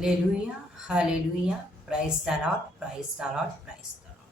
Hallelujah hallelujah praise the Lord praise the Lord praise the Lord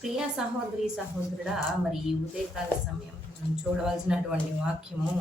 ప్రియ సహోదరి సహోదరుడ మరి ఈ ఉదయకాల సమయం మనం చూడవలసినటువంటి వాక్యము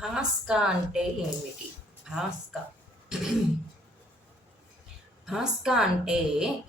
పాస్కా అంటే ఏమిటి? పాస్కా పాస్కా అంటే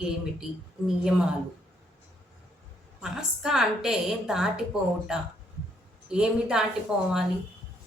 ఏమిటి? నియమాలు. పాస్కా అంటే దాటిపోవుట. ఏమి దాటిపోవాలి?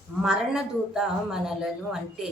మరణదూత మనలను అంటే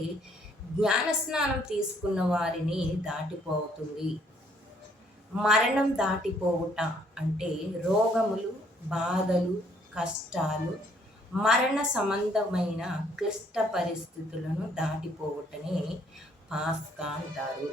జ్ఞానస్నానం తీసుకున్న వారిని దాటిపోతుంది. మరణం దాటిపోవుట అంటే రోగములు బాధలు కష్టాలు మరణ సంబంధమైన క్లిష్ట పరిస్థితులను దాటిపోవుటనే పాస్కా అంటారు.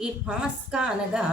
ఈ పాస్కా అనగా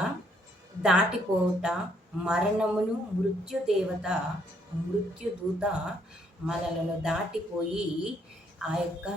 దాటిపోవుట మరణమును మృత్యుదేవత మృత్యుదూత మనలను దాటిపోయి ఆ యొక్క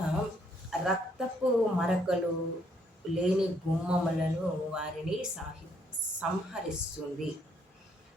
రక్తపు మరకలు లేని గుమ్మములను వారిని సాహి సంహరిస్తుంది.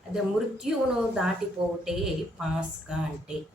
అదే మృత్యువును దాటిపోవుటే పాస్కా అంటే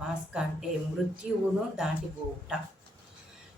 పాస్కా అంటే మృత్యువును దాటిపోవుట.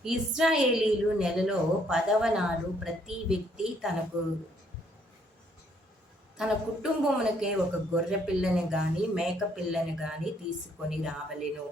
ఇజ్రాయేలీలు నెలలో పదవ నాడు ప్రతి వ్యక్తి తనకు తన కుటుంబమునకే ఒక గొర్రె పిల్లని కానీ మేక పిల్లని కానీ తీసుకొని రావలెను.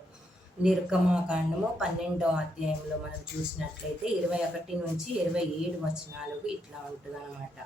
నిర్గమాకాండము పన్నెండవ అధ్యాయంలో మనం చూసినట్లయితే ఇరవై ఒకటి నుంచి ఇరవై ఏడు వచనాలకు ఇట్లా ఉంటుందన్నమాట.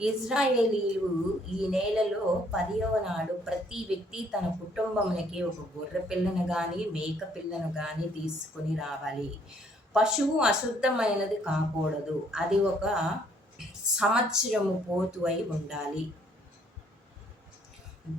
ఇజ్రాయేలీలు ఈ నెలలో పదియవ నాడు ప్రతి వ్యక్తి తన కుటుంబంలోకి ఒక గొర్రె పిల్లను కానీ మేక పిల్లను కానీ తీసుకొని రావాలి. పశువు అశుద్ధమైనది కాకూడదు. అది ఒక సంవత్సరము పోతు అయి ఉండాలి.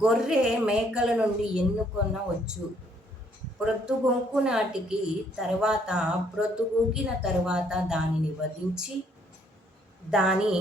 గొర్రె మేకల నుండి ఎన్నుకొనవచ్చు? ప్రొద్దుగొంకు నాటికి తర్వాత ప్రొద్దుగూకిన తర్వాత దానిని వధించి దాని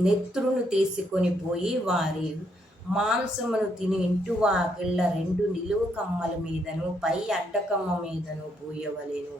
నెత్రును తీసుకొని పోయి వారి మాంసమును తిని ఇంటి వాకిళ్ళ రెండు నిలువు కమ్మల మీదను పై అడ్డకమ్మ మీదను పోయవలేను.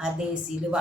అదే సిలువ.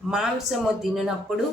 మాంసము తినప్పుడు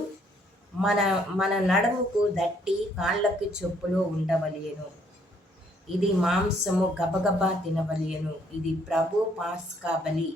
మన మన నడుముకు దట్టి కాళ్ళకి చెప్పులు ఉండవలేను. ఇది మాంసము గబగబా తినవలయను ఇది ప్రభు పాస్కా బలి.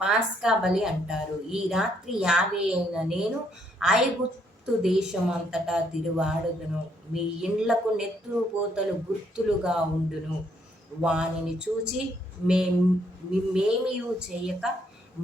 పాస్కా బలి అంటారు. ఈ రాత్రి యాభై అయిన నేను ఆయగుత్తు దేశమంతటా తిరువాడుదును. మీ ఇండ్లకు నెత్తుపోతలు గుర్తులుగా ఉండును. వానిని చూచి మేమేమియు చేయక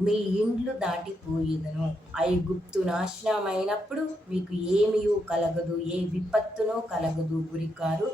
మీ ఇండ్లు దాటిపోయేదను. ఐగుప్తు నాశనమైనప్పుడు మీకు ఏమియూ కలగదు ఏ విపత్తునో కలగదు గురికారు.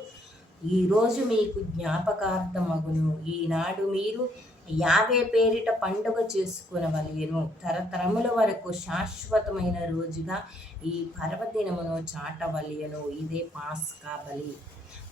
ఈరోజు మీకు జ్ఞాపకార్థమగును. ఈనాడు మీరు యాభై పేరిట పండుగ చేసుకునవలేను. తరతరముల వరకు శాశ్వతమైన రోజుగా ఈ పర్వదినమును చాటవలయను. ఇదే పాస్కా బలి.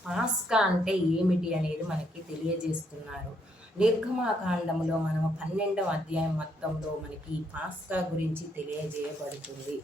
పాస్కా అంటే ఏమిటి అనేది మనకి తెలియజేస్తున్నారు. నిర్గమాకాండములో మనం పన్నెండవ అధ్యాయం మొత్తంలో మనకి పాస్కా గురించి తెలియజేయబడుతుంది.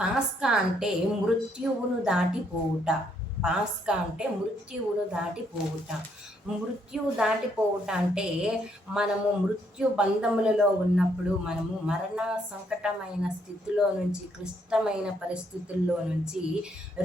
పాస్కా అంటే మృత్యువును దాటిపోవుట. పాస్కా అంటే మృత్యువును దాటిపోవుట మృత్యువు దాటిపోవుట అంటే మనము మృత్యు బంధములలో ఉన్నప్పుడు మనము మరణ సంకటమైన స్థితిలో నుంచి క్లిష్టమైన పరిస్థితుల్లో నుంచి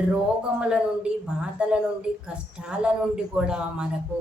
రోగముల నుండి బాధల నుండి కష్టాల నుండి కూడా మనకు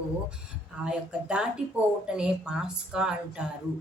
ఆ యొక్క దాటిపోవుటనే పాస్కా అంటారు.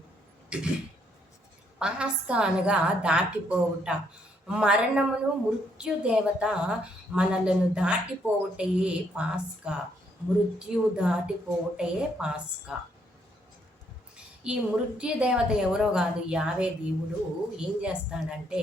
పాస్కా అనగా దాటిపోవుట మరణమును మృత్యుదేవత మనలను దాటిపోవటయే పాస్కా. మృత్యు దాటిపోవటయే పాస్కా. ఈ మృత్యు దేవత ఎవరో కాదు యావే దేవుడు ఏం చేస్తాడంటే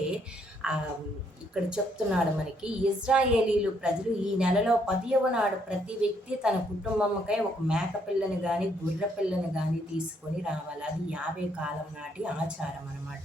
ఇక్కడ చెప్తున్నాడు మనకి ఇజ్రాయేలీలు ప్రజలు ఈ నెలలో పదియవ నాడు ప్రతి వ్యక్తి తన కుటుంబంకై ఒక మేక పిల్లని కానీ గుర్ర పిల్లని కానీ తీసుకొని రావాలి. అది యాభై కాలం నాటి ఆచారం అనమాట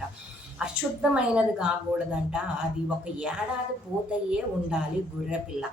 అశుద్ధమైనది కాకూడదంట. అది ఒక ఏడాది పూతయ్యే ఉండాలి గుర్రపిల్ల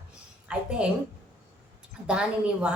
అయితే దానిని వా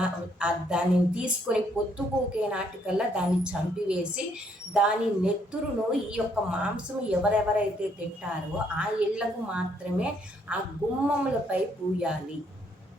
దానిని తీసుకొని పొత్తుకోకే నాటికల్లా దాన్ని చంపివేసి దాని నెత్తురును ఈ యొక్క మాంసం ఎవరెవరైతే తింటారో ఆ ఇళ్ళకు మాత్రమే ఆ గుమ్మములపై పూయాలి.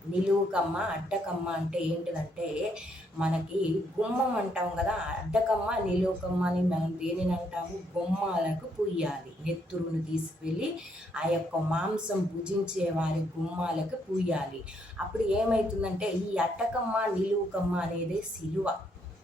నిలువుకమ్మ అడ్డకమ్మ అంటే ఏంటిదంటే మనకి గుమ్మం అంటాం కదా అడ్డకమ్మ నిలువుకమ్మ అని మనం దేనిని అంటాము? గుమ్మాలకు పూయాలి. నెత్తురును తీసుకువెళ్ళి ఆ యొక్క మాంసం భుజించే వారి గుమ్మాలకు పూయాలి. అప్పుడు ఏమవుతుందంటే ఈ అడ్డకమ్మ నిలువుకమ్మ అనేది సిలువ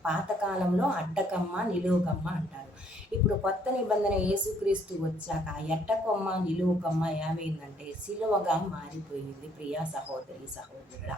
పాతకాలంలో అడ్డకమ్మ నిలువుకమ్మ అంటారు. ఇప్పుడు కొత్త నిబంధన యేసుక్రీస్తు వచ్చాక ఎట్టకొమ్మ నిలువుకమ్మ ఏమైందంటే సిలువగా మారిపోయింది ప్రియా సహోదరి సహోదరుడా.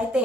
అయితే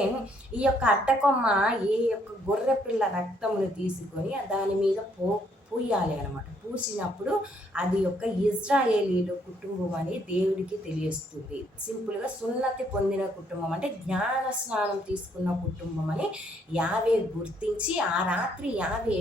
ఈ యొక్క అడ్డకొమ్మ ఈ యొక్క గొర్రె పిల్ల రక్తమును తీసుకొని దాని మీద పో పూయాలి అనమాట పూసినప్పుడు అది యొక్క ఇజ్రాయేలీలు కుటుంబం అని దేవుడికి తెలియస్తుంది. సింపుల్గా సున్నతి పొందిన కుటుంబం అంటే జ్ఞాన స్నానం తీసుకున్న కుటుంబం అని యావే గుర్తించి ఆ రాత్రి యావే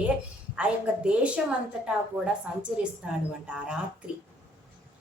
ఆ యొక్క దేశం అంతటా కూడా సంచరిస్తాడు అంట ఆ రాత్రి.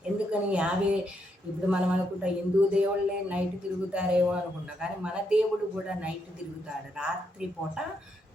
ఎందుకని యాభై ఇప్పుడు మనం అనుకుంటాం హిందూ దేవుళ్ళే నైట్ తిరుగుతారేమో అనుకుంటాం. కానీ మన దేవుడు కూడా నైట్ తిరుగుతాడు. రాత్రి పూట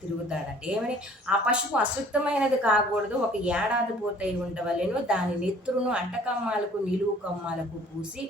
తిరుగుతాడంటే ఏమని? ఆ పశువు అశుద్ధమైనది కాకూడదు ఒక ఏడాది పూర్తయి ఉండవలేను దాని నెత్తురును అంటకమ్మాలకు నిలువు కమ్మాలకు పూసి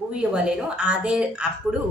పూయవలేను. అదే అప్పుడు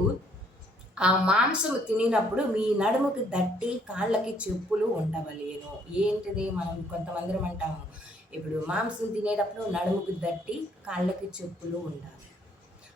ఆ మాంసము తినినప్పుడు మీ నడుముకి దట్టి కాళ్ళకి చెప్పులు ఉండవలేను. ఏంటిది మనం కొంతమంది అంటాము? ఇప్పుడు మాంసం తినేటప్పుడు నడుముకి దట్టి కాళ్ళకి చెప్పులు ఉండాలి.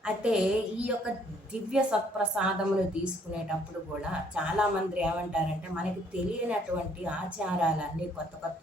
అయితే ఈ యొక్క దివ్య సత్ప్రసాదమును తీసుకునేటప్పుడు కూడా చాలామంది ఏమంటారంటే మనకి తెలియనటువంటి ఆచారాలన్నీ కొత్త కొత్త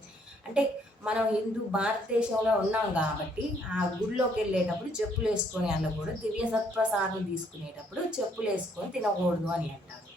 అంటే మనం హిందూ భారతదేశంలో ఉన్నాం కాబట్టి ఆ గుడిలోకి వెళ్ళేటప్పుడు చెప్పులు వేసుకొని అన్న కూడా దివ్య సత్ప్రసాదం తీసుకునేటప్పుడు చెప్పులు వేసుకొని తినకూడదు అని అంటారు.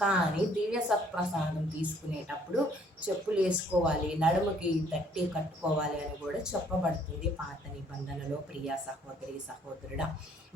కానీ దివ్య సత్ప్రసాదం తీసుకునేటప్పుడు చెప్పులు వేసుకోవాలి నడుముకి తట్టి కట్టుకోవాలి అని కూడా చెప్పబడుతుంది పాత నిబంధనలో ప్రియ సహోదరి సహోదరుడ.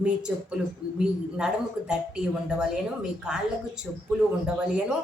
మీ చెప్పులు మీ నడుముకు దట్టి ఉండవలేను మీ కాళ్ళకు చెప్పులు ఉండవలేను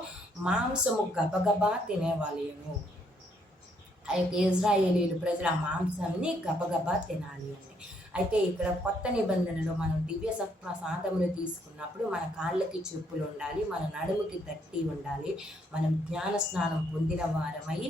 మాంసము గబగబా తినేవాలేను. అయితే ఇజ్రాయేలీలు ప్రజలు ఆ మాంసాన్ని గబగబా తినాలి అని అయితే ఇక్కడ కొత్త నిబంధనలో మనం దివ్య సత్ప్రసాదములు తీసుకున్నప్పుడు మన కాళ్ళకి చెప్పులు ఉండాలి మన నడుముకి దట్టి ఉండాలి మనం జ్ఞాన స్నానం పొందిన వారమై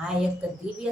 ఆ యొక్క దివ్య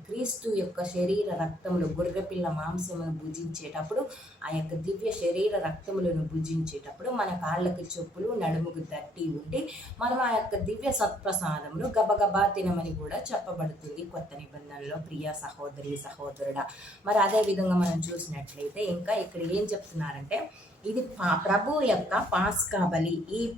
క్రీస్తు యొక్క శరీర రక్తములు గొర్రెపిల్ల మాంసమును భుజించేటప్పుడు ఆ యొక్క దివ్య శరీర రక్తములను భుజించేటప్పుడు మన కాళ్ళకి చెప్పులు నడుముకు దట్టి ఉండి మనం ఆ యొక్క దివ్య సత్ప్రసాదములు గబగబా తినమని కూడా చెప్పబడుతుంది కొత్త నిబంధనలో. ప్రియ సహోదరి సహోదరుడ మరి అదే విధంగా మనం చూసినట్లయితే ఇంకా ఇక్కడ ఏం చెప్తున్నారంటే ఇది పా ప్రభు యొక్క పాస్కా బలి. ఈ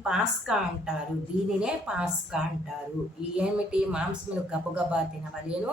పాస్కా అంటారు. దీనినే పాస్కా అంటారు. ఈ ఏమిటి? మాంసమును గబగబా తినవలేను.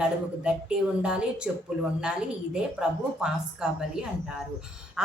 నడుముకు దట్టి ఉండాలి చెప్పులు ఉండాలి. ఇదే ప్రభు పాస్కా బలి అంటారు.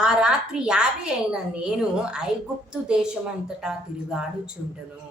ఆ రాత్రి యాభై అయిన నేను ఐగుప్తు దేశమంతటా తిరుగాడుచుండును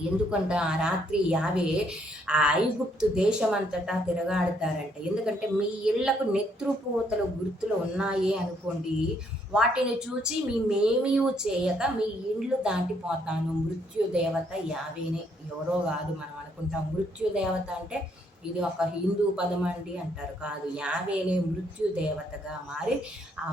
ఎందుకంటే ఆ రాత్రి యావే ఆ ఐగుప్తు దేశమంతటా తిరగాడతారంట. ఎందుకంటే మీ ఇళ్ళకు నెత్రుపోతలు గుర్తులు ఉన్నాయి అనుకోండి వాటిని చూచి మేమేమీ చేయక మీ ఇండ్లు దాటిపోతాను. మృత్యుదేవత యావేనే. ఎవరో కాదు మనం అనుకుంటాం. మృత్యుదేవత అంటే ఇది ఒక హిందూ పదం అండి అంటారు. కాదు యావేనే మృత్యుదేవతగా మారి ఆ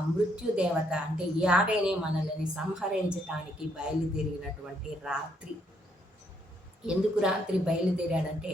మృత్యుదేవత అంటే యావేనే మనల్ని సంహరించటానికి బయలుదేరినటువంటి రాత్రి. ఎందుకు రాత్రి బయలుదేరాడంటే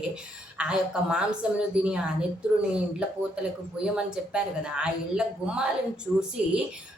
ఆ యొక్క మాంసమును తిని ఆ నెత్తురుని ఇండ్ల పూతలకు పోయమని చెప్పారు కదా ఆ ఇళ్ళ గుమ్మాలను చూసి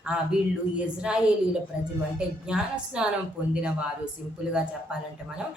ఆ వీళ్ళు ఇజ్రాయేలీల ప్రజలు అంటే జ్ఞాన స్నానం పొందిన వారు సింపుల్గా చెప్పాలంటే మనం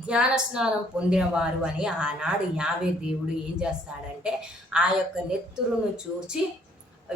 జ్ఞాన స్నానం పొందిన వారు అని ఆనాడు యావే దేవుడు ఏం చేస్తాడంటే ఆ యొక్క నెత్తురును చూసి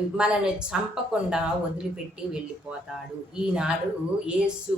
మనల్ని చంపకుండా వదిలిపెట్టి వెళ్ళిపోతాడు. ఈనాడు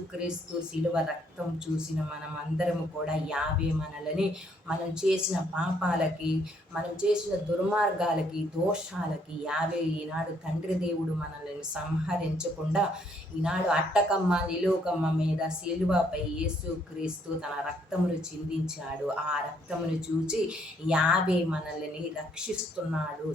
క్రీస్తు శిలువ రక్తం చూసిన మనం అందరము కూడా యావే మనలని మనం చేసిన పాపాలకి మనం చేసిన దుర్మార్గాలకి దోషాలకి యావే ఈనాడు తండ్రి దేవుడు మనల్ని సంహరించకుండా ఈనాడు అట్టకమ్మ నిలువకమ్మ మీద శిలువపై క్రీస్తు తన రక్తమును చిందించాడు. ఆ రక్తమును చూచి యావే మనల్ని రక్షిస్తున్నాడు.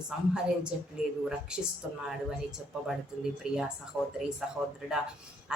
సంహరించట్లేదు రక్షిస్తున్నాడు. చేస్తున్నాడు అని చెప్పబడుతుంది ప్రియా సహోదరి సహోదరుడా.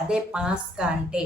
అదే పాస్కా అంటే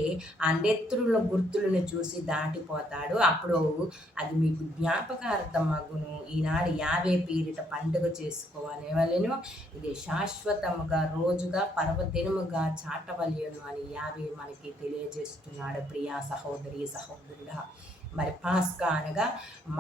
ఆ నెత్రుల గుర్తులను చూసి దాటిపోతాడు. అప్పుడు అది మీకు జ్ఞాపకార్థం మగును ఈనాడు యాభై పీరిట పండుగ చేసుకోవాలి ఇది శాశ్వతముగా రోజుగా పర్వదినముగా చాటవలయను అని యావే మనకి తెలియజేస్తున్నాడు ప్రియా సహోదరి సహోదరుడా. మరి పాస్కా అనగా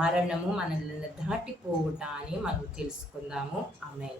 మరణము మనల్ని దాటిపోవుట అని మనం తెలుసుకుందాము. ఆమె